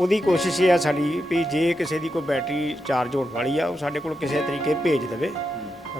ਉਹਦੀ ਕੋਸ਼ਿਸ਼ ਇਹ ਆ ਸਾਡੀ ਵੀ ਜੇ ਕਿਸੇ ਦੀ ਕੋਈ ਬੈਟਰੀ ਚਾਰਜ ਹੋਣ ਵਾਲੀ ਆ ਉਹ ਸਾਡੇ ਕੋਲ ਕਿਸੇ ਤਰੀਕੇ ਭੇਜ ਦੇਵੇ।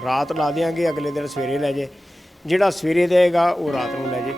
ਰਾਤ ਲਾ ਦਿਆਂਗੇ ਅਗਲੇ ਦਿਨ ਸਵੇਰੇ ਲੈ ਜੇ। ਜਿਹੜਾ ਸਵੇਰੇ ਦੇਗਾ ਉਹ ਰਾਤ ਨੂੰ ਲੈ ਜੇ।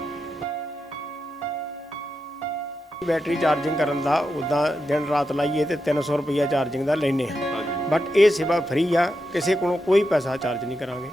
ਬੈਟਰੀ ਚਾਰਜਿੰਗ ਕਰਨ ਦਾ ਉਦਾਂ ਦਿਨ ਰਾਤ ਲਾਈਏ ਤੇ 300 ਰੁਪਈਆ ਚਾਰਜਿੰਗ ਦਾ ਲੈਨੇ ਆ ਬਟ ਇਹ ਸੇਵਾ ਫ੍ਰੀ ਆ ਕਿਸੇ ਕੋਲੋਂ ਕੋਈ ਪੈਸਾ ਚਾਰਜ ਨਹੀਂ ਕਰਾਂਗੇ।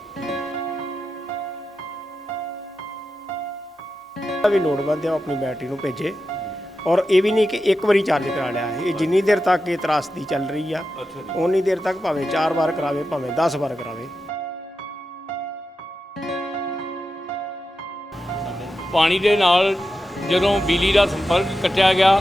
ਵੀ ਲੋੜਵੰਦ ਉਹ ਆਪਣੀ ਬੈਟਰੀ ਨੂੰ ਭੇਜੇ। ਔਰ ਇਹ ਵੀ ਨਹੀਂ ਕਿ ਇੱਕ ਵਾਰੀ ਚਾਰਜ ਕਰਾ ਲਿਆ। ਇਹ ਜਿੰਨੀ ਦੇਰ ਤੱਕ ਇਹ ਤਰਾਸਦੀ ਚੱਲ ਰਹੀ ਆ ਉਨੀ ਦੇਰ ਤੱਕ ਭਾਵੇਂ 4 ਵਾਰ ਕਰਾਵੇ ਭਾਵੇਂ 10 ਵਾਰ ਕਰਾਵੇ। ਪਾਣੀ ਦੇ ਨਾਲ ਜਦੋਂ ਬਿਜਲੀ ਦਾ ਸੰਪਰਕ ਕੱਟਿਆ ਗਿਆ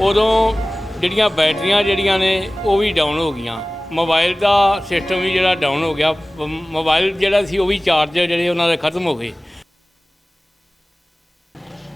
ਉਦੋਂ ਜਿਹੜੀਆਂ ਬੈਟਰੀਆਂ ਜਿਹੜੀਆਂ ਨੇ ਉਹ ਵੀ ਡਾਊਨ ਹੋ ਗਈਆਂ। ਮੋਬਾਈਲ ਦਾ ਸਿਸਟਮ ਵੀ ਜਿਹੜਾ ਡਾਊਨ ਹੋ ਗਿਆ। ਮੋਬਾਈਲ ਜਿਹੜਾ ਸੀ ਉਹ ਵੀ ਚਾਰਜ ਜਿਹੜੇ ਉਹਨਾਂ ਦੇ ਖਤਮ ਹੋ ਗਏ।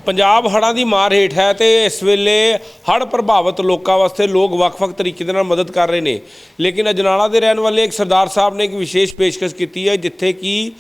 ਪੰਜਾਬ ਹੜ੍ਹਾਂ ਦੀ ਮਾਰ ਹੇਠ ਹੈ ਤੇ ਇਸ ਵੇਲੇ ਹੜ੍ਹ ਪ੍ਰਭਾਵਿਤ ਲੋਕਾਂ ਵਾਸਤੇ ਲੋਕ ਵੱਖ-ਵੱਖ ਤਰੀਕੇ ਦੇ ਨਾਲ ਮਦਦ ਕਰ ਰਹੇ ਨੇ। ਲੇਕਿਨ ਅਜਨਾਲਾ ਦੇ ਰਹਿਣ ਵਾਲੇ ਇੱਕ ਸਰਦਾਰ ਸਾਹਿਬ ਨੇ ਇੱਕ ਵਿਸ਼ੇਸ਼ ਪੇਸ਼ਕਸ਼ ਕੀਤੀ ਹੈ, ਜਿੱਥੇ ਕਿ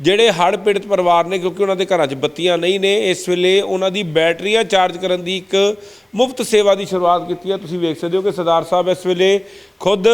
ਜਿਹੜੇ ਹੜ੍ਹ ਪੀੜਤ ਪਰਿਵਾਰ ਨੇ, ਕਿਉਂਕਿ ਉਹਨਾਂ ਦੇ ਘਰਾਂ 'ਚ ਬੱਤੀਆਂ ਨਹੀਂ ਨੇ, ਇਸ ਵੇਲੇ ਉਹਨਾਂ ਦੀ ਬੈਟਰੀਆਂ ਚਾਰਜ ਕਰਨ ਦੀ ਇੱਕ ਮੁਫਤ ਸੇਵਾ ਦੀ ਸ਼ੁਰੂਆਤ ਕੀਤੀ ਹੈ। ਤੁਸੀਂ ਵੇਖ ਸਕਦੇ ਹੋ ਕਿ ਸਰਦਾਰ ਸਾਹਿਬ ਇਸ ਵੇਲੇ ਖੁਦ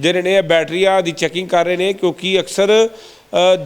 ਜਿਹੜੇ ਨੇ ਬੈਟਰੀਆਂ ਦੀ ਚੈਕਿੰਗ ਕਰ ਰਹੇ ਨੇ, ਕਿਉਂਕਿ ਅਕਸਰ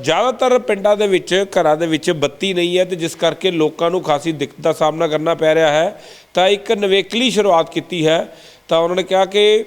ਜ਼ਿਆਦਾਤਰ ਪਿੰਡਾਂ ਦੇ ਵਿੱਚ, ਘਰਾਂ ਦੇ ਵਿੱਚ ਬੱਤੀ ਨਹੀਂ ਹੈ ਤੇ ਜਿਸ ਕਰਕੇ ਲੋਕਾਂ ਨੂੰ ਖਾਸੀ ਦਿੱਕਤ ਦਾ ਸਾਹਮਣਾ ਕਰਨਾ ਪੈ ਰਿਹਾ ਹੈ। ਤਾਂ ਇੱਕ ਨਵੇਕਲੀ ਸ਼ੁਰੂਆਤ ਕੀਤੀ ਹੈ। ਤਾਂ ਉਹਨਾਂ ਨੇ ਕਿਹਾ ਕਿ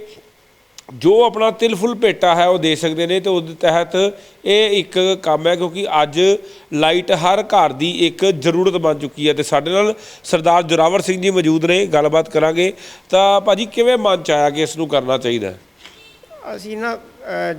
ਜੋ ਆਪਣਾ ਤਿਲ ਫੁੱਲ ਭੇਟਾ ਹੈ, ਉਹ ਦੇ ਸਕਦੇ ਨੇ ਤੇ ਉਹਦੇ ਤਹਿਤ ਇਹ ਇੱਕ ਕੰਮ ਹੈ ਕਿਉਂਕਿ ਅੱਜ ਲਾਈਟ ਹਰ ਘਰ ਦੀ ਇੱਕ ਜ਼ਰੂਰਤ ਬਣ ਚੁੱਕੀ ਹੈ ਤੇ ਸਾਡੇ ਨਾਲ ਸਰਦਾਰ ਜੋਰਾਵਰ ਸਿੰਘ ਜੀ ਮੌਜੂਦ ਨੇ। ਗੱਲਬਾਤ ਕਰਾਂਗੇ। ਤਾਂ ਭਾਜੀ, ਕਿਵੇਂ ਮਨ ਚ ਆਇਆ ਕਿ ਇਸ ਨੂੰ ਕਰਨਾ ਚਾਹੀਦਾ ਹੈ? ਅਸੀਂ ਨਾ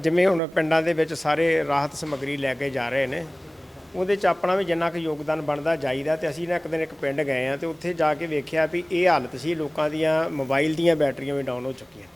ਜਿਵੇਂ ਹੁਣ ਪਿੰਡਾਂ ਦੇ ਵਿੱਚ ਸਾਰੇ ਰਾਹਤ ਸਮੱਗਰੀ ਲੈ ਕੇ ਜਾ ਰਹੇ ਨੇ ਉਹਦੇ ਚ ਆਪਣਾ ਵੀ ਜਿੰਨਾ ਕੁ ਯੋਗਦਾਨ ਬਣਦਾ ਜਾਈਦਾ ਤੇ ਅਸੀਂ ਨਾ ਇੱਕ ਦਿਨ ਇੱਕ ਪਿੰਡ ਗਏ ਆ ਤੇ ਉੱਥੇ ਜਾ ਕੇ ਵੇਖਿਆ ਵੀ ਇਹ ਹਾਲਤ ਸੀ ਲੋਕਾਂ ਦੀਆਂ ਮੋਬਾਈਲ ਦੀਆਂ ਬੈਟਰੀਆਂ ਵੀ ਡਾਊਨ ਹੋ ਚੁੱਕੀਆਂ।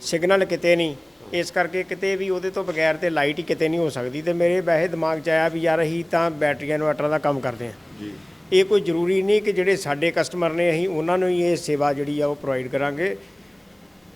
ਸਿਗਨਲ ਕਿਤੇ ਨਹੀਂ ਇਸ ਕਰਕੇ ਕਿਤੇ ਵੀ ਉਹਦੇ ਤੋਂ ਬਗੈਰ ਤੇ ਲਾਈਟ ਹੀ ਕਿਤੇ ਨਹੀਂ ਹੋ ਸਕਦੀ ਤੇ ਮੇਰੇ ਵੈਸੇ ਦਿਮਾਗ 'ਚ ਆਇਆ ਵੀ ਯਾਰ ਅਸੀਂ ਤਾਂ ਬੈਟਰੀਆਂ ਇਨਵਰਟਰਾਂ ਦਾ ਕੰਮ ਕਰਦੇ ਜੀ। ਇਹ ਕੋਈ ਜ਼ਰੂਰੀ ਨਹੀਂ ਕਿ ਜਿਹੜੇ ਸਾਡੇ ਕਸਟਮਰ ਨੇ ਅਸੀਂ ਉਹਨਾਂ ਨੂੰ ਹੀ ਇਹ ਸੇਵਾ ਜਿਹੜੀ ਆ ਉਹ ਪ੍ਰੋਵਾਈਡ ਕਰਾਂਗੇ।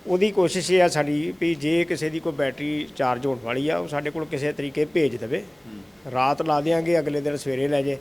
ਉਹਦੀ ਕੋਸ਼ਿਸ਼ ਇਹ ਆ ਸਾਡੀ ਵੀ ਜੇ ਕਿਸੇ ਦੀ ਕੋਈ ਬੈਟਰੀ ਚਾਰਜ ਹੋਣ ਵਾਲੀ ਆ ਉਹ ਸਾਡੇ ਕੋਲ ਕਿਸੇ ਤਰੀਕੇ ਭੇਜ ਦੇਵੇ। ਰਾਤ ਲਾ ਦਿਆਂਗੇ ਅਗਲੇ ਦਿਨ ਸਵੇਰੇ ਲੈ ਜੇ।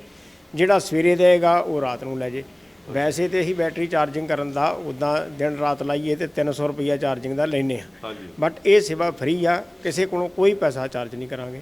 ਜਿਹੜਾ ਸਵੇਰੇ ਦੇਗਾ ਉਹ ਰਾਤ ਨੂੰ ਲੈ ਜੇ। ਵੈਸੇ ਤੇ ਅਸੀਂ ਬੈਟਰੀ ਚਾਰਜਿੰਗ ਕਰਨ ਦਾ ਉਦਾਂ ਦਿਨ ਰਾਤ ਲਾਈਏ ਤੇ 300 ਰੁਪਈਆ ਚਾਰਜਿੰਗ ਦਾ ਲੈਨੇ ਆ ਬਟ ਇਹ ਸੇਵਾ ਫ੍ਰੀ ਆ ਕਿਸੇ ਕੋਲੋਂ ਕੋਈ ਪੈਸਾ ਚਾਰਜ ਨਹੀਂ ਕਰਾਂਗੇ।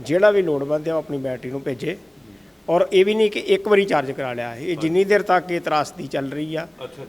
ਜਿਹੜਾ ਵੀ ਲੋੜਵੰਦ ਹੈ ਉਹ ਆਪਣੀ ਬੈਟਰੀ ਨੂੰ ਭੇਜੇ। ਔਰ ਇਹ ਵੀ ਨਹੀਂ ਕਿ ਇੱਕ ਵਾਰੀ ਚਾਰਜ ਕਰਾ ਲਿਆ ਇਹ। ਜਿੰਨੀ ਦੇਰ ਤੱਕ ਇਹ ਤਰਾਸਦੀ ਚੱਲ ਰਹੀ ਆ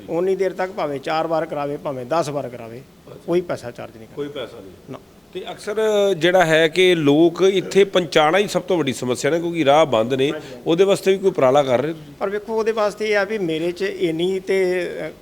ਉਨੀ ਦੇਰ ਤੱਕ ਭਾਵੇਂ 4 ਵਾਰ ਕਰਾਵੇ ਭਾਵੇਂ 10 ਵਾਰ ਕਰਾਵੇ ਕੋਈ ਪੈਸਾ ਚਾਰਜ ਨਹੀਂ ਕੋਈ ਪੈਸਾ ਨਹੀਂ। ਨਾ। ਤੇ ਅਕਸਰ ਜਿਹੜਾ ਹੈ ਕਿ ਲੋਕ ਇੱਥੇ ਪਹੁੰਚਾਣਾ ਹੀ ਸਭ ਤੋਂ ਵੱਡੀ ਸਮੱਸਿਆ ਨੇ ਕਿਉਂਕਿ ਰਾਹ ਬੰਦ ਨੇ ਉਹਦੇ ਵਾਸਤੇ ਵੀ ਕੋਈ ਉਪਰਾਲਾ ਕਰ ਰਹੇ? ਪਰ ਵੇਖੋ ਉਹਦੇ ਵਾਸਤੇ ਇਹ ਆ ਵੀ ਮੇਰੇ 'ਚ ਇੰਨੀ ਤੇ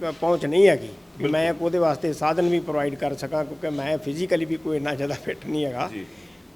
ਪਹੁੰਚ ਨਹੀਂ ਹੈਗੀ। ਮੈਂ ਉਹਦੇ ਵਾਸਤੇ ਸਾਧਨ ਵੀ ਪ੍ਰੋਵਾਈਡ ਕਰ ਸਕਾਂ ਕਿਉਂਕਿ ਮੈਂ ਫਿਜ਼ੀਕਲੀ ਵੀ ਕੋਈ ਇੰਨਾ ਜ਼ਿਆਦਾ ਫਿੱਟ ਨਹੀਂ ਹੈਗਾ।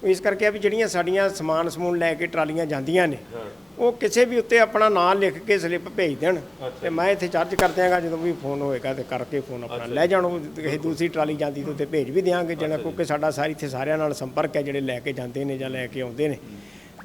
ਇਸ ਕਰਕੇ ਆ ਵੀ ਜਿਹੜੀਆਂ ਸਾਡੀਆਂ ਸਮਾਨ ਸਮੂਨ ਲੈ ਕੇ ਟਰਾਲੀਆਂ ਜਾਂਦੀਆਂ ਨੇ ਉਹ ਕਿਸੇ ਵੀ ਉੱਤੇ ਆਪਣਾ ਨਾਮ ਲਿਖ ਕੇ ਸਲਿੱਪ ਭੇਜ ਦੇਣ ਤੇ ਮੈਂ ਇੱਥੇ ਚਾਰਜ ਕਰ ਦਿਆਂਗਾ ਜਦੋਂ ਵੀ ਫੋਨ ਹੋਏਗਾ ਤੇ ਕਰਕੇ ਫੋਨ ਆਪਣਾ ਲੈ ਜਾਣ ਉਹ ਕਿਸੇ ਦੂਸਰੀ ਟਰਾਲੀ ਜਾਂਦੀ ਤੇ ਉੱਤੇ ਭੇਜ ਵੀ ਦਿਆਂਗੇ ਜਿਹਨਾਂ ਕਿਉਂਕਿ ਸਾਡਾ ਸਾਰੀ ਇੱਥੇ ਸਾਰਿਆਂ ਨਾਲ ਸੰਪਰਕ ਹੈ ਜਿਹੜੇ ਲੈ ਕੇ ਜਾਂਦੇ ਨੇ ਜਾਂ ਲੈ ਕੇ ਆਉਂਦੇ ਨੇ।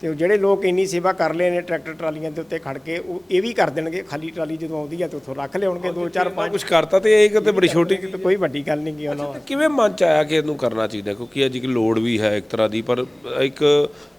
ਤੇ ਉਹ ਜਿਹੜੇ ਲੋਕ ਇੰਨੀ ਸੇਵਾ ਕਰ ਲਏ ਨੇ ਟਰੈਕਟਰ ਟਰਾਲੀਆਂ ਦੇ ਉੱਤੇ ਖੜ ਕੇ ਉਹ ਇਹ ਵੀ ਕਰ ਦੇਣਗੇ ਖਾਲੀ ਟਰਾਲੀ ਜਦੋਂ ਆਉਂਦੀ ਹੈ ਤੇ ਉੱਥੋਂ ਰੱਖ ਲਿਆਉਣਗੇ ਦੋ ਚਾਰ ਪੰਜ। ਕੁਝ ਕਰਤਾ ਤੇ ਇਹ ਕਿਤੇ ਬੜੀ ਛੋਟੀ ਤੇ ਕੋਈ ਵੱਡੀ ਗੱਲ ਨਹੀਂ ਗੀ ਉਹਨਾਂ ਤੇ ਕਿਵੇਂ ਮਨ ਚ ਆਇਆ ਕਿ ਇਹਨੂੰ ਕਰਨਾ ਚਾਹੀਦਾ? ਕਿਉਂਕਿ ਅੱਜ ਇੱਕ ਲੋੜ ਵੀ ਹੈ ਇੱਕ ਤਰ੍ਹਾਂ ਦੀ ਪਰ ਇੱਕ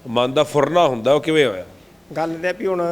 ਮਨ ਦਾ ਫੁਰਨਾ ਹੁੰਦਾ ਉਹ ਕਿਵੇਂ ਹੋਇਆ? ਗੱਲ ਤੇ ਵੀ ਹੁਣ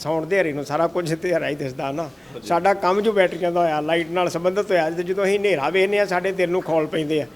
ਸੌਣ ਦਿਹਾੜੀ ਨੂੰ ਸਾਰਾ ਕੁਝ ਦਿਹਾੜਾ ਹੀ ਦਿਸਦਾ ਨਾ। ਸਾਡਾ ਕੰਮ ਜੋ ਬੈਟਰੀਆਂ ਦਾ ਹੋਇਆ ਲਾਈਟ ਨਾਲ ਸੰਬੰਧਿਤ ਹੋਇਆ ਤੇ ਜਦੋਂ ਅਸੀਂ ਹਨੇਰਾ ਵੇਖਨੇ ਆ ਸਾਡੇ ਦਿਲ ਨੂੰ ਖੌਲ ਪੈਂਦੇ ਆ।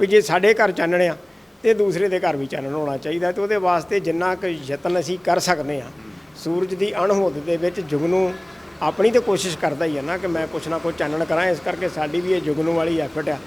ਵੀ ਜੇ ਸਾਡੇ ਘਰ ਚਾਨਣ ਆ ਤੇ ਦੂਸਰੇ ਦੇ ਘਰ ਵੀ ਚਾਨਣ ਹੋਣਾ ਚਾਹੀਦਾ ਤੇ ਉਹਦੇ ਵਾਸਤੇ ਜਿੰਨਾ ਕੁ ਯਤਨ ਅਸੀਂ ਕਰ ਸਕਦੇ ਆ ਸੂਰਜ ਦੀ ਅਣਹੋਂਦ ਦੇ ਵਿੱਚ ਜੁਗਨੂ ਆਪਣੀ ਤੇ ਕੋਸ਼ਿਸ਼ ਕਰਦਾ ਹੀ ਆ ਨਾ ਕਿ ਮੈਂ ਕੁਛ ਨਾ ਕੁਛ ਚਾਨਣ ਕਰਾਂ ਇਸ ਕਰਕੇ ਸਾਡੀ ਵੀ ਇਹ ਜੁਗਨੂ ਵਾਲੀ ਐਫਰਟ ਆ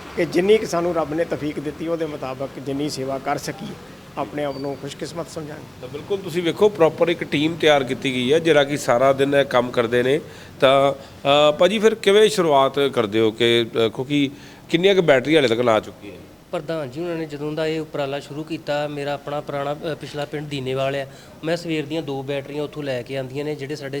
ਕਿ ਜਿੰਨੀ ਕਿ ਸਾਨੂੰ ਰੱਬ ਨੇ ਤਫੀਕ ਦਿੱਤੀ ਉਹਦੇ ਮੁਤਾਬਕ ਜਿੰਨੀ ਸੇਵਾ ਕਰ ਸਕੀਏ ਆਪਣੇ ਆਪ ਨੂੰ ਖੁਸ਼ਕਿਸਮਤ ਸਮਝਾਂਗੇ ਤਾਂ ਬਿਲਕੁਲ ਤੁਸੀਂ ਵੇਖੋ ਪ੍ਰੋਪਰ ਇੱਕ ਟੀਮ ਤਿਆਰ ਕੀਤੀ ਗਈ ਹੈ ਜਿਹੜਾ ਕਿ ਸਾਰਾ ਦਿਨ ਇਹ ਕੰਮ ਕਰਦੇ ਨੇ। ਤਾਂ ਅ, ਭਾਜੀ ਫਿਰ ਕਿਵੇਂ ਸ਼ੁਰੂਆਤ ਕਰਦੇ ਹੋ ਕਿ ਕਿਉਂਕਿ ਕਿੰਨੀਆਂ ਕੁ ਬੈਟਰੀ ਹਾਲੇ ਤੱਕ ਲਾ ਚੁੱਕੀ ਹੈ? ਪ੍ਰਧਾਨ ਜੀ ਉਹਨਾਂ ਨੇ ਜਦੋਂ ਦਾ ਇਹ ਉਪਰਾਲਾ ਸ਼ੁਰੂ ਕੀਤਾ ਮੇਰਾ ਆਪਣਾ ਪੁਰਾਣਾ ਅ, ਪਿਛਲਾ ਪਿੰਡ ਦੀਨੇਵਾਲ ਆ। ਮੈਂ ਸਵੇਰ ਦੀਆਂ ਦੋ ਬੈਟਰੀਆਂ ਉੱਥੋਂ ਲੈ ਕੇ ਆਂਦੀਆਂ ਨੇ ਜਿਹੜੇ ਸਾਡੇ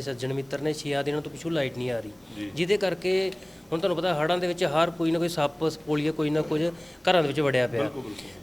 ਸੱਜਣ ਮਿੱਤਰ ਨੇ 6 ਦਿਨਾਂ ਤੋਂ ਪਿਛੂ ਲਾਈਟ ਨਹੀਂ ਆ ਰਹੀ। ਜਿਹਦੇ ਕਰਕੇ ਹੁਣ ਤੁਹਾਨੂੰ ਪਤਾ ਹੜ੍ਹਾਂ ਦੇ ਵਿੱਚ ਹਰ ਕੋਈ ਨਾ ਕੋਈ ਸੱਪ ਸਪੋਲੀਆ ਕੋਈ ਨਾ ਕੁਝ ਘਰਾਂ ਦੇ ਵਿੱਚ ਵੜਿਆ ਪਿਆ।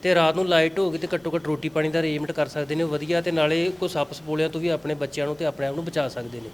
ਤੇ ਰਾਤ ਨੂੰ ਲਾਈਟ ਹੋ ਗਈ ਤੇ ਘੱਟੋ ਘੱਟ ਰੋਟੀ ਪਾਣੀ ਦਾ ਅਰੇਂਜਮੈਂਟ ਕਰ ਸਕਦੇ ਨੇ ਵਧੀਆ ਤੇ ਨਾਲੇ ਕੋਈ ਸੱਪ ਸਪੋਲੀਆ ਤੋਂ ਵੀ ਆਪਣੇ ਬੱਚਿਆਂ ਨੂੰ ਤੇ ਆਪਣੇ ਆਪ ਨੂੰ ਬਚਾ ਸਕਦੇ ਨੇ।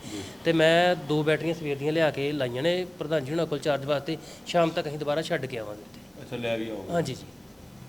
ਤੇ ਮੈਂ ਦੋ ਬੈਟਰੀਆਂ ਸਵੇਰ ਦੀਆਂ ਲਿਆ ਕੇ ਲਾਈਆਂ ਨੇ ਪ੍ਰਧਾਨ ਜੀ ਹੁਣਾਂ ਕੋਲ ਚਾਰਜ ਵਾਸਤੇ ਸ਼ਾਮ ਤੱਕ ਅਸੀਂ ਦੁਬਾਰਾ ਛੱਡ ਕੇ ਆਵਾਂਗੇ ਇੱਥੇ ਅੱਛਾ ਲੈ ਵੀ ਆਓ ਹਾਂਜੀ ਜੀ।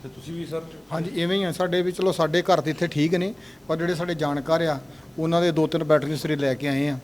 ਤੇ ਤੁਸੀਂ ਵੀ ਸਰ ਹਾਂਜੀ ਇਵੇਂ ਹੀ ਆ। ਸਾਡੇ ਵੀ ਚਲੋ ਸਾਡੇ ਘਰ ਤੇ ਇੱਥੇ ਠੀਕ ਨੇ ਪਰ ਜਿਹੜੇ ਸਾਡੇ ਜਾਣਕਾਰ ਆ ਉਹਨਾਂ ਦੇ ਦੋ ਤਿੰਨ ਬੈਟਰੀ ਸਵੇਰੇ ਲੈ ਕੇ ਆਏ ਆ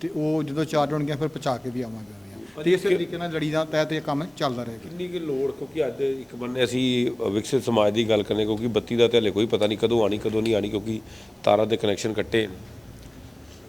ਤੇ ਉਹ ਜਦੋਂ ਚਾਰਜ ਹੋਣਗੀਆਂ ਫਿਰ ਪਹੁੰਚਾ ਕੇ ਵੀ ਆਵਾਂਗੇ ਤੇ ਇਸੇ ਤਰੀਕੇ ਨਾਲ ਲੜੀ ਦਾ ਤਹਿਤ ਇਹ ਕੰਮ ਚੱਲਦਾ ਰਹੇਗਾ ਕਿੰਨੀ ਕਿ ਲੋੜ ਕਿਉਂਕਿ ਅੱਜ ਇੱਕ ਬੰਨੇ ਅਸੀਂ ਵਿਕਸਿਤ ਸਮਾਜ ਦੀ ਗੱਲ ਕਰਨੇ ਕਿਉਂਕਿ ਬੱਤੀ ਦਾ ਤੇ ਹਲੇ ਕੋਈ ਪਤਾ ਨਹੀਂ ਕਦੋਂ ਆਣੀ ਕਦੋਂ ਨਹੀਂ ਆਣੀ ਕਿਉਂਕਿ ਤਾਰਾਂ ਦੇ ਕਨੈਕਸ਼ਨ ਕੱਟੇ ਨੇ।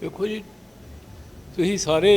ਵੇਖੋ ਜੀ ਤੁਸੀਂ ਸਾਰੇ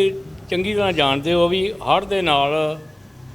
ਚੰਗੀ ਤਰ੍ਹਾਂ ਜਾਣਦੇ ਹੋ ਵੀ ਹੜ੍ਹ ਦੇ ਨਾਲ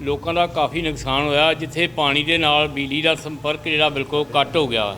ਲੋਕਾਂ ਦਾ ਕਾਫੀ ਨੁਕਸਾਨ ਹੋਇਆ, ਜਿੱਥੇ ਪਾਣੀ ਦੇ ਨਾਲ ਬਿਜਲੀ ਦਾ ਸੰਪਰਕ ਜਿਹੜਾ ਬਿਲਕੁਲ ਕੱਟ ਹੋ ਗਿਆ।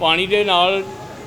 ਪਾਣੀ ਦੇ ਨਾਲ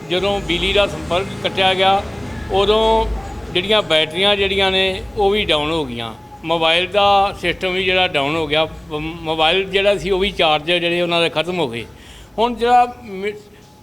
ਜਦੋਂ ਬਿਜਲੀ ਦਾ ਸੰਪਰਕ ਕੱਟਿਆ ਗਿਆ, ਉਦੋਂ ਜਿਹੜੀਆਂ ਬੈਟਰੀਆਂ ਜਿਹੜੀਆਂ ਨੇ, ਉਹ ਵੀ ਡਾਊਨ ਹੋ ਗਈਆਂ। ਮੋਬਾਈਲ ਦਾ ਸਿਸਟਮ ਵੀ ਜਿਹੜਾ ਡਾਊਨ ਹੋ ਗਿਆ। ਮ- ਮੋਬਾਈਲ ਜਿਹੜਾ ਸੀ, ਉਹ ਵੀ ਚਾਰਜ ਜਿਹੜੇ ਉਹਨਾਂ ਦੇ ਖਤਮ ਹੋ ਗਏ। ਹੁਣ ਜਿਹੜਾ ਮੀ-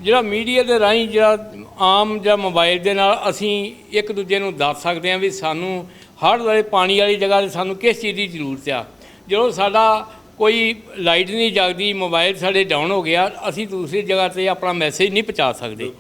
ਜਿਹੜਾ ਮੀਡੀਆ ਦੇ ਰਾਹੀਂ ਜਿਹੜਾ ਆਮ ਜਾਂ ਮੋਬਾਈਲ ਦੇ ਨਾਲ ਅਸੀਂ ਇੱਕ ਦੂਜੇ ਨੂੰ ਦੱਸ ਸਕਦੇ ਹਾਂ ਵੀ ਸਾਨੂੰ ਹੜ੍ਹ ਵਾਲੇ ਪਾਣੀ ਵਾਲੀ ਜਗ੍ਹਾ ਤੇ ਸਾਨੂੰ ਕਿਸ ਚੀਜ਼ ਦੀ ਜ਼ਰੂਰਤ ਆ? ਜਦੋਂ ਸਾਡਾ ਕੋਈ ਲਾਈਟ ਨਹੀਂ ਜਗਦੀ ਮੋਬਾਈਲ ਸਾਡੇ ਡਾਊਨ ਹੋ ਗਿਆ ਅਸੀਂ ਦੂਸਰੀ ਜਗ੍ਹਾ ਤੇ ਆਪਣਾ ਮੈਸੇਜ ਨਹੀਂ ਪਹੁੰਚਾ ਸਕਦੇ।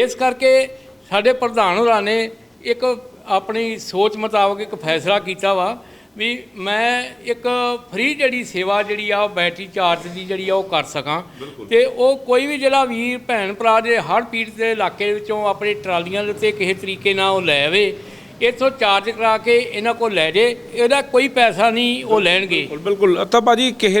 ਇਸ ਕਰਕੇ ਸਾਡੇ ਪ੍ਰਧਾਨ ਹੋਰਾਂ ਨੇ ਇੱਕ ਆਪਣੀ ਸੋਚ ਮੁਤਾਬਕ ਇੱਕ ਫੈਸਲਾ ਕੀਤਾ ਵਾ ਵੀ ਮੈਂ ਇੱਕ ਫ੍ਰੀ ਜਿਹੜੀ ਸੇਵਾ ਜਿਹੜੀ ਆ ਉਹ ਬੈਟਰੀ ਚਾਰਜ ਦੀ ਜਿਹੜੀ ਆ ਉਹ ਕਰ ਸਕਾਂ। ਤੇ ਉਹ ਕੋਈ ਵੀ ਜਿਹੜਾ ਵੀਰ ਭੈਣ ਭਰਾ ਦੇ ਹੜ੍ਹ ਪੀੜਤ ਦੇ ਇਲਾਕੇ ਵਿੱਚੋਂ ਆਪਣੀ ਟਰਾਲੀਆਂ ਦੇ ਉੱਤੇ ਕਿਸੇ ਤਰੀਕੇ ਨਾਲ ਉਹ ਲੈ ਆਵੇ ਇੱਥੋਂ ਚਾਰਜ ਕਰਾ ਕੇ ਇਹਨਾਂ ਕੋਲ ਲੈ ਜੇ ਇਹਦਾ ਕੋਈ ਪੈਸਾ ਨਹੀਂ ਉਹ ਲੈਣਗੇ। ਬਿਲਕੁਲ ਬਿਲਕੁਲ। ਤਾਂ ਭਾਜੀ ਕਿਸੇ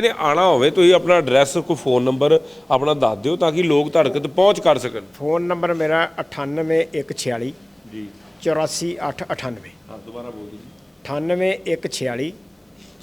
ਨੇ ਆਣਾ ਹੋਵੇ ਤੁਸੀਂ ਆਪਣਾ ਐਡਰੈਸ ਕੋਈ ਫੋਨ ਨੰਬਰ ਆਪਣਾ ਦੱਸ ਦਿਓ ਤਾਂ ਕਿ ਲੋਕ ਤੁਹਾਡੇ ਤੱਕ ਪਹੁੰਚ ਕਰ ਸਕਣ। ਫੋਨ ਨੰਬਰ ਮੇਰਾ 98146 ਜੀ। 84898 ਹਾਂ ਦੁਬਾਰਾ ਬੋਲ ਦਿਓ 98146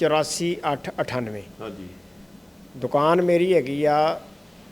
84898 ਹਾਂਜੀ ਦੁਕਾਨ ਮੇਰੀ ਹੈਗੀ ਆ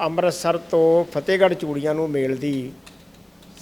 ਅੰਮ੍ਰਿਤਸਰ ਤੋਂ ਫਤਿਹਗੜ੍ਹ ਚੂੜੀਆਂ ਨੂੰ ਮਿਲਦੀ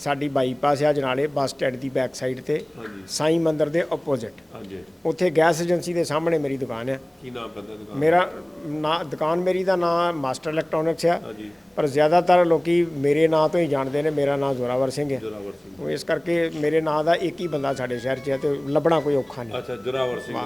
ਸਾਡੀ ਬਾਈਪਾਸ ਆ ਜਨਾਲੇ ਬੱਸ ਸਟੈਂਡ ਦੀ ਬੈਕ ਸਾਈਡ ਤੇ ਹਾਂਜੀ। ਸਾਈਂ ਮੰਦਿਰ ਦੇ ਆਪੋਜ਼ਿਟ ਹਾਂਜੀ। ਉੱਥੇ ਗੈਸ ਏਜੰਸੀ ਦੇ ਸਾਹਮਣੇ ਮੇਰੀ ਦੁਕਾਨ ਆ। ਕੀ ਨਾਮ ਪੈਂਦਾ ਦੁਕਾਨ? ਮੇਰਾ ਨਾਂ ਦੁਕਾਨ ਮੇਰੀ ਦਾ ਨਾਮ ਮਾਸਟਰ ਇਲੈਕਟ੍ਰੋਨਿਕਸ ਆ। ਹਾਂਜੀ। ਪਰ ਜ਼ਿਆਦਾਤਰ ਲੋਕੀ ਮੇਰੇ ਨਾਂ ਤੋਂ ਹੀ ਜਾਣਦੇ ਨੇ ਮੇਰਾ ਨਾਮ ਜ਼ੋਰਾਵਰ ਸਿੰਘ ਹੈ। ਜੋਰਾਵਰ ਸਿੰਘ। ਉਹ ਇਸ ਕਰਕੇ ਮੇਰੇ ਨਾਂ ਦਾ ਇੱਕ ਹੀ ਬੰਦਾ ਸਾਡੇ ਸ਼ਹਿਰ 'ਚ ਹੈ ਤੇ ਲੱਭਣਾ ਕੋਈ ਔਖਾ ਨਹੀਂ। ਅੱਛਾ ਜੋਰਾਵਰ ਸਿੰਘ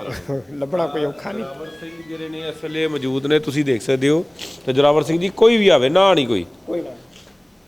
ਲੱਭਣਾ ਕੋਈ ਔਖਾ ਨਹੀਂ। ਜੋਰਾਵਰ ਸਿੰਘ ਜਿਹੜੇ ਨੇ ਇਸ ਵੇਲੇ ਮੌਜੂਦ ਨੇ ਤੁਸੀਂ ਦੇਖ ਸਕਦੇ ਹੋ। ਤੇ ਜੋਰਾਵਰ ਸਿੰਘ ਜੀ ਕੋਈ ਵੀ ਆਵੇ ਨਾ ਨਹੀਂ ਕੋਈ? ਕੋਈ ਨਾ।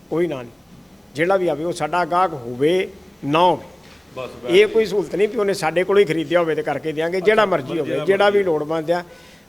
ਕੋਈ ਨਾ ਨਹੀਂ ਜਿਹੜਾ ਵੀ ਆਵੇ ਉਹ ਸਾਡਾ ਗਾਹਕ ਹੋਵੇ ਨਾ ਹੋਵੇ। ਬਸ ਇਹ ਕੋਈ ਸਹੂਲਤ ਨਹੀਂ ਵੀ ਉਹਨੇ ਸਾਡੇ ਕੋਲੋਂ ਹੀ ਖਰੀਦਿਆ ਹੋਵੇ ਤੇ ਕਰਕੇ ਦਿਆਂਗੇ ਜਿਹੜਾ ਮਰਜ਼ੀ ਹੋਵੇ ਜਿਹੜਾ ਵੀ ਲੋੜਵੰਦ ਆ।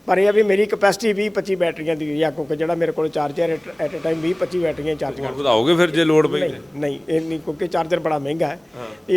ਪਰ ਇਹ ਆ ਵੀ ਮੇਰੀ ਕਪੈਸਿਟੀ 20 25 ਬੈਟਰੀਆਂ ਦੀ ਹੋਈ ਆ ਕਿਉਂਕਿ ਜਿਹੜਾ ਮੇਰੇ ਕੋਲ ਚਾਰਜਰ ਐਟ ਅ ਟਾਈਮ 20 25 ਬੈਟਰੀਆਂ ਚਾਰਜ ਹੋਰ ਵਧਾਓਗੇ ਫਿਰ ਜੇ ਲੋਡ ਪਈ ਨਹੀਂ ਨਹੀਂ ਇਹ ਨਹੀਂ ਕਿਉਂਕਿ ਚਾਰਜਰ ਬੜਾ ਮਹਿੰਗਾ ਹੈ।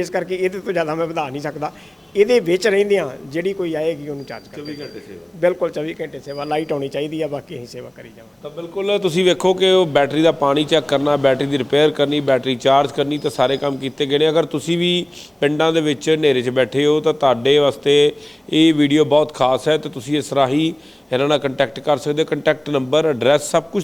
ਇਸ ਕਰਕੇ ਇਹਦੇ ਤੋਂ ਜ਼ਿਆਦਾ ਮੈਂ ਵਧਾ ਨਹੀਂ ਸਕਦਾ। ਇਹਦੇ ਵਿੱਚ ਰਹਿੰਦਿਆਂ ਜਿਹੜੀ ਕੋਈ ਆਏਗੀ ਉਹਨੂੰ ਚਾਰਜ ਕਰ 24 ਘੰਟੇ ਸੇਵਾ। ਬਿਲਕੁਲ 24 ਘੰਟੇ ਸੇਵਾ ਲਾਈਟ ਆਉਣੀ ਚਾਹੀਦੀ ਆ ਬਾਕੀ ਅਸੀਂ ਸੇਵਾ ਕਰੀ ਜਾਵਾਂਗੇ। ਤਾਂ ਬਿਲਕੁਲ ਤੁਸੀਂ ਵੇਖੋ ਕਿ ਉਹ ਬੈਟਰੀ ਦਾ ਪਾਣੀ ਚੈੱਕ ਕਰਨਾ ਬੈਟਰੀ ਦੀ ਰਿਪੇਅਰ ਕਰਨੀ ਬੈਟਰੀ ਚਾਰਜ ਕਰਨੀ ਤਾਂ ਸਾਰੇ ਕੰਮ ਕੀਤੇ ਗਏ ਨੇ। ਅਗਰ ਤੁਸੀਂ ਵੀ ਪਿੰਡਾਂ ਦੇ ਵਿੱਚ ਹਨੇਰੇ 'ਚ ਬੈਠੇ ਹੋ ਤਾਂ ਤੁਹਾਡੇ ਵਾਸਤੇ ਇਹ ਵੀਡੀਓ ਬਹੁਤ ਖਾਸ ਹੈ ਤੇ ਤੁਸੀਂ ਇਸ ਰਾਹੀਂ ਇਹਨਾਂ ਨਾਲ ਕੰਟੈਕਟ ਕਰ ਸਕਦੇ ਕੰਟੈਕਟ ਨੰਬਰ ਐਡਰੈਸ ਸਭ ਕੁਝ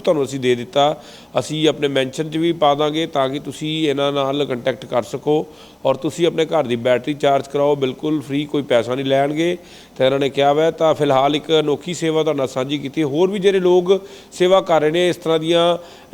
ਤੁਹਾਨੂੰ ਅਸੀਂ ਦੇ ਦਿੱਤਾ। ਅਸੀਂ ਆਪਣੇ ਮੈਂਸ਼ਨ 'ਚ ਵੀ ਪਾ ਦਾਂਗੇ ਤਾਂ ਕਿ ਤੁਸੀਂ ਇਹਨਾਂ ਨਾਲ ਕੰਟੈਕਟ ਕਰ ਸਕੋ ਔਰ ਤੁਸੀਂ ਆਪਣੇ ਘਰ ਦੀ ਬੈਟਰੀ ਚਾਰਜ ਕਰਾਓ। ਬਿਲਕੁਲ ਫ੍ਰੀ ਕੋਈ ਪੈਸਾ ਨਹੀਂ ਲੈਣਗੇ। ਤਾਂ ਇਹਨਾਂ ਨੇ ਕਿਹਾ ਵਾ, ਤਾਂ ਫਿਲਹਾਲ ਇੱਕ ਅਨੋਖੀ ਸੇਵਾ ਤੁਹਾਡੇ ਨਾਲ ਸਾਂਝੀ ਕੀਤੀ। ਹੋਰ ਵੀ ਜਿਹੜੇ ਲੋਕ ਸੇਵਾ ਕਰ ਰਹੇ ਨੇ, ਇਸ ਤਰ੍ਹਾਂ ਦੀਆਂ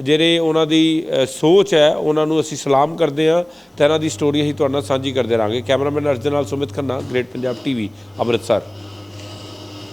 ਜਿਹੜੇ ਉਹਨਾਂ ਦੀ ਸੋਚ ਹੈ, ਉਹਨਾਂ ਨੂੰ ਅਸੀਂ ਸਲਾਮ ਕਰਦੇ ਹਾਂ। ਤਾਂ ਇਹਨਾਂ ਦੀ ਸਟੋਰੀ ਅਸੀਂ ਤੁਹਾਡੇ ਨਾਲ ਸਾਂਝੀ ਕਰਦੇ ਰਹਾਂਗੇ। ਕੈਮਰਾਮੈਨ ਅਰਜਨ ਨਾਲ ਸੁਮਿਤ ਖੰਨਾ ਗ੍ਰੇਟ ਪੰਜਾਬ ਟੀਵੀ ਅੰਮ੍ਰਿਤਸਰ।